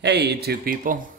Hey YouTube people.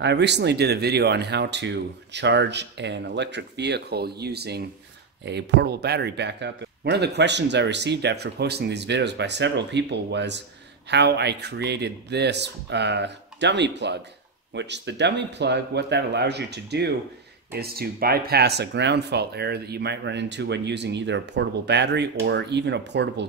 I recently did a video on how to charge an electric vehicle using a portable battery backup. One of the questions I received after posting these videos by several people was how I created this uh, dummy plug, which the dummy plug, what that allows you to do is to bypass a ground fault error that you might run into when using either a portable battery or even a portable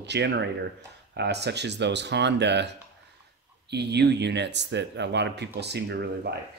generator, uh, such as those Honda EU units that a lot of people seem to really like.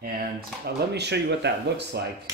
And uh, let me show you what that looks like.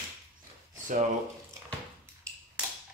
So,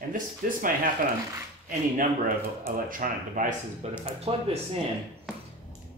and this, this might happen on any number of electronic devices, but if I plug this in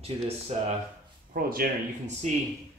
to this uh, portable generator, you can see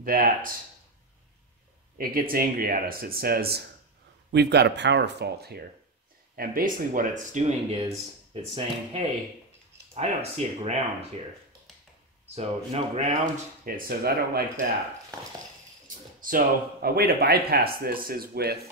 that it gets angry at us. It says, we've got a power fault here. And basically what it's doing is it's saying, hey, I don't see a ground here. So no ground, it says I don't like that. So a way to bypass this is with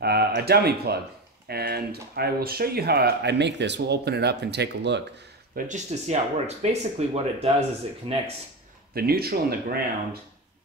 uh, a dummy plug. And I will show you how I make this. We'll open it up and take a look. But just to see how it works, basically what it does is it connects the neutral and the ground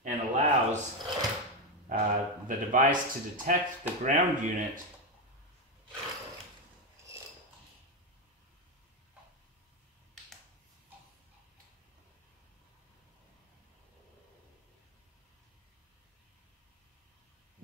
and allows uh, the device to detect the ground unit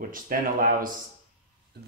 which then allows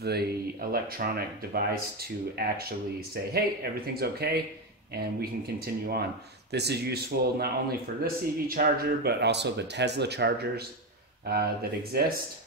the electronic device to actually say, hey, everything's okay, and we can continue on. This is useful not only for this EV charger, but also the Tesla chargers uh, that exist.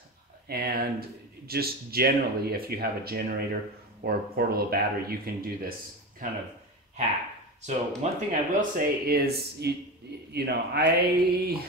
And just generally, if you have a generator or a portable battery, you can do this kind of hack. So one thing I will say is, you, you know, I,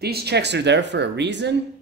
these checks are there for a reason,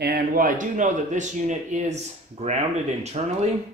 and while I do know that this unit is grounded internally,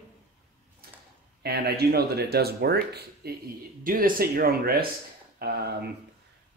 and I do know that it does work, do this at your own risk. Um,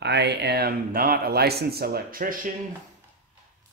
I am not a licensed electrician.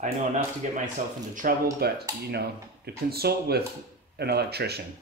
I know enough to get myself into trouble, but you know, to consult with an electrician.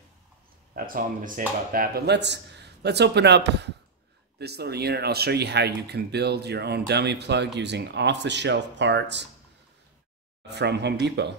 That's all I'm going to say about that. But let's let's open up this little unit. I'll show you how you can build your own dummy plug using off-the-shelf parts from Home Depot.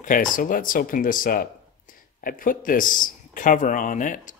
Okay, so let's open this up. I put this cover on it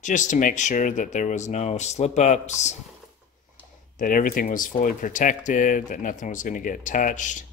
just to make sure that there was no slip-ups, that everything was fully protected, that nothing was going to get touched.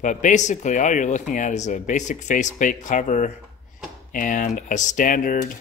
But basically all you're looking at is a basic faceplate cover and a standard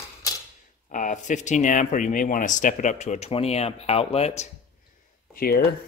uh, 15 amp or you may want to step it up to a 20 amp outlet here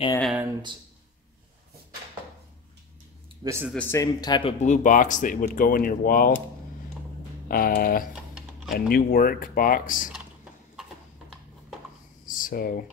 and this is the same type of blue box that would go in your wall. Uh, a new work box. So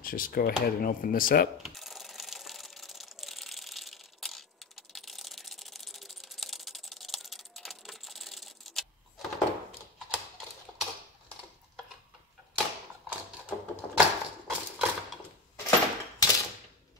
just go ahead and open this up.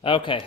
Okay,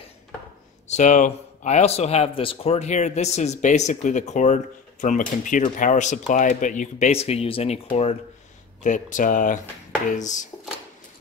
so I also have this cord here. This is basically the cord from a computer power supply, but you could basically use any cord that uh, is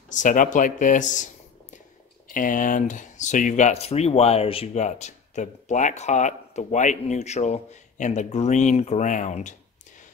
set up like this. And so you've got three wires. You've got the black hot, the white neutral, and the green ground.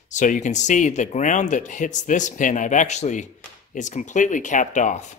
So you can see the ground that hits this pin, I've actually, is completely capped off.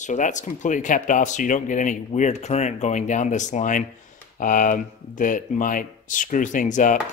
So that's completely kept off so you don't get any weird current going down this line um, that might screw things up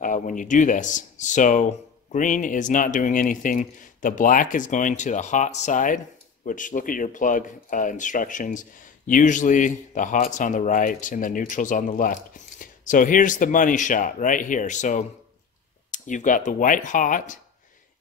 uh, when you do this. So green is not doing anything. The black is going to the hot side, which look at your plug uh, instructions. Usually the hot's on the right and the neutral's on the left. So here's the money shot right here. So you've got the white hot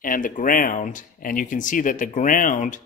and the ground, and you can see that the ground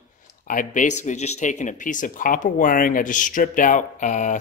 I've basically just taken a piece of copper wiring. I just stripped out, uh,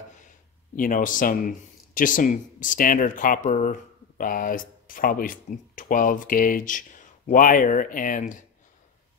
you know, some just some standard copper, uh, probably 12 gauge wire, and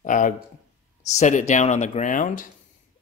uh, set it down on the ground,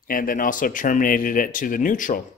and then also terminated it to the neutral.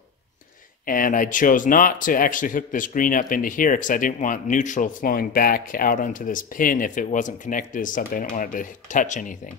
and I chose not to actually hook this green up into here because I didn't want neutral flowing back out onto this pin if it wasn't connected to something. I didn't want it to touch anything.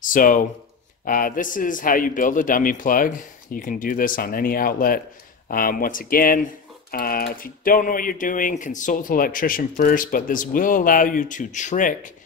So uh, this is how you build a dummy plug. You can do this on any outlet. Um, once again, uh, if you don't know what you're doing, consult an electrician first, but this will allow you to trick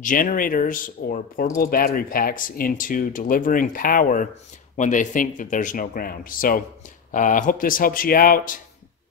generators or portable battery packs into delivering power when they think that there's no ground. So I uh, hope this helps you out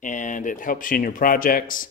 and it helps you in your projects.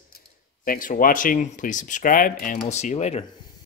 Thanks for watching. Please subscribe and we'll see you later.